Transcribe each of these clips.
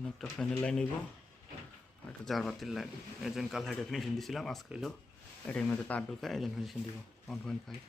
এখানে একটা ফ্যানের লাইন হইব। আর একটা জার বাতির লাইন। এই জন্য কাল হাইটে ফিনিশিং দিছিলাম আজকে হইল এটার মধ্যে তার ঢুকায় এই জন্য ফিনিশিং দিব ওয়ান পয়েন্ট ফাইভ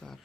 তার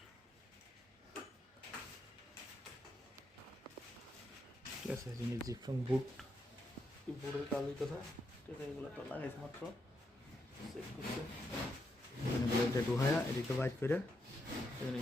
ঠিক আছে জিনিস জিপসন বুট বুটের কাজ হইতেছে ঠিক আছে এগুলো তো লাগাইছে মাত্র। করছে। এখানে ব্লেডটা ঢুকায়া এদিকে বাইট করে কারণ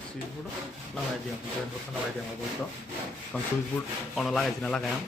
সুইচ বোর্ড অন্য লাগাইছি না লাগাইম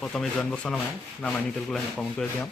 প্রথমে জয়েন্ট বক্স নামাই নামাই নিউটেলগুলো কমন করে দিলাম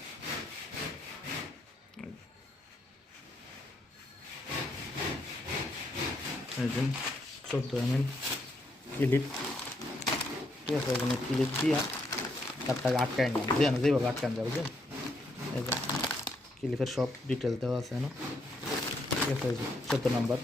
একজন এম এম ঠিক আছে, এখানে ক্লিপ দিয়া তারটাকে আটকায় নিলাম। দিয়ে যেভাবে আটকান যাবে যে ক্লিপের সব ডিটেল দেওয়া আছে না ঠিক আছে চোদ্দ নাম্বার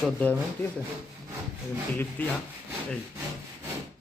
চোদ্দ এম ঠিক আছে এখানে দিয়া এই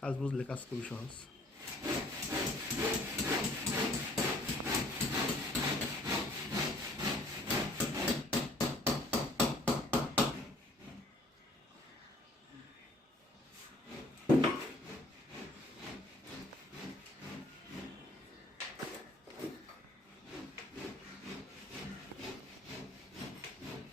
কাজ বুঝলে কাজ খুবই সহজ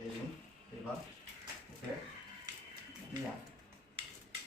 এই যে এবার ওকে দিয়া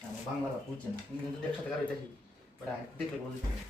আমার বাংলাটা বুঝছে না। তুমি কিন্তু একসাথে গাড়ি দেখি বাট দেখলে বুঝতে পারবে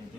এই যে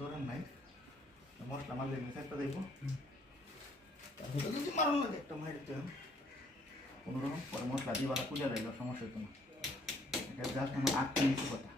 ধরেন নাই মশলা মারলে মিশে একটা দেখব তারপরে যদি মারুন লাগে একটা মারি দিতে কোনো পরে মশলা দিয়ে বাড়া কুলে লাগল সমস্যা হতো না। এটা জাস্ট আমার আটকে নিচ্ছে কথা।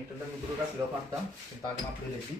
এটা আমি দুটো রাখলেও পারতাম কিন্তু আগে মাপ ফেলেছি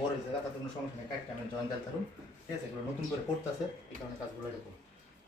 বড় জায়গা তাতে কোনো সমস্যা নেই কাটতে আমি জয়েন দিতে পারুন ঠিক আছে, এগুলো নতুন করে করতেছে, এই কারণে কাজগুলো দেখো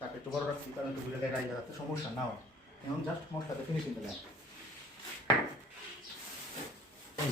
তাকে একটু বড় রাখছি, কারণ একটু ঘুরে গাড়ি রাখতে সমস্যা না হয়। এখন জাস্ট মশলাতে ফিনিশিং দিলে এই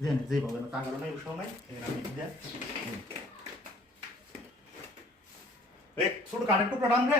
দেন যেভাবে না তার কারণে উৎসাহ নাই এখানে আমি দেন ছোট কারেন্ট টুকরা টান রে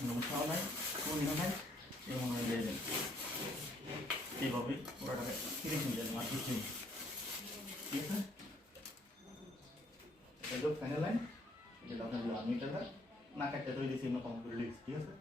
নমস্কার নাই কোন নাই এবং দেবেন এইভাবে ওরাটাকে ফিনিশিং দেবেন আর কিছু। ঠিক আছে এটা ফাইনাল লাইন এটা আপনার আমি এটা না কাটতে তৈরি দিয়েছি কমন করে লিখছি ঠিক আছে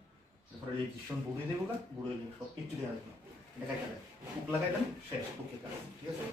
তারপরে ইলেকট্রিশিয়ান বুড়ে দেবো গা বুড়ে দিয়ে সব কিছু দেওয়া লাগবে এটা কাটা দেয় কুক লাগাই দেন শেষ কাজ ঠিক আছে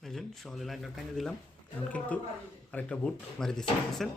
বুঝলেন সকালে লাইনটা টাঙিয়ে দিলাম। এখন কিন্তু আরেকটা বুট মারি দিয়েছি বুঝছেন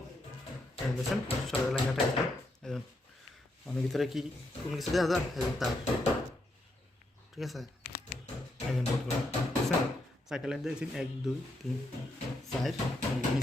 দেখছেন সকালে লাইনটা টাঙিয়ে দিলাম। এখন অনেক ভিতরে কি কোন কিছু দেওয়া যায়? এখন তার। ঠিক আছে? এখন বুটগুলো বুঝছেন সাইকেল লাইন দিয়েছি, এক, দুই, তিন, চার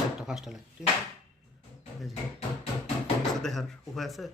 একটা ফার্স্টটা লাইন, ঠিক আছে? দেখার আছে।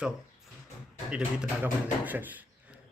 সব এটা ভিতরে শেষ।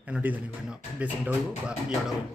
কেন ডিজাইন হইব না? বেসিনটা হইব বা ইয়াটা হইব?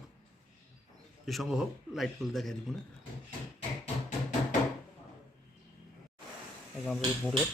যে সম্ভব হোক লাইটগুলো দেখাই দিব না। আমরা বোর্ডের,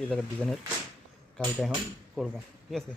এই জায়গার ডিজাইনের কাজটা এখন করব, ঠিক আছে?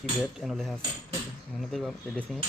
কি বেড এন লেখা আছে? ঠিক আছে? দেখলাম এই ড্রেসিংয়ের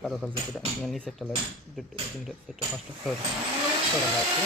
কারও কাজ সেটা নিচে একটা লাইট দুটো, তিনটে, চারটে, পাঁচটা, ছয়টা লাইট ঠিক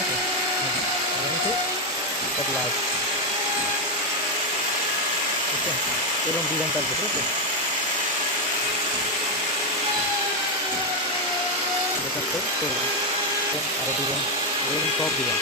আছে? একটা লাইট ঠিক আছে এরকম ডিজাইন থাকবে ঠিক আছে এটা আরও ডিজাইন এরকম সব ডিজাইন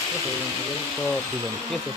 ঠিক আছে এরকম সব ডিজাইন ঠিক আছে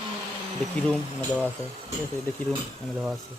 দেখি রুম এনে দেওয়া আছে ঠিক আছে দেখি রুম এনে দেওয়া আছে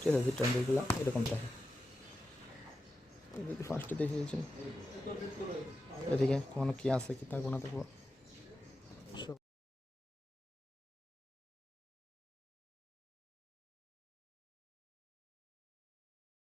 ঠিক আছে ট্যান্ডেলগুলো এরকম থাকে ফার্স্টে দেখে গেছেন এদিকে কোনো কি আছে কি থাকব না থাকব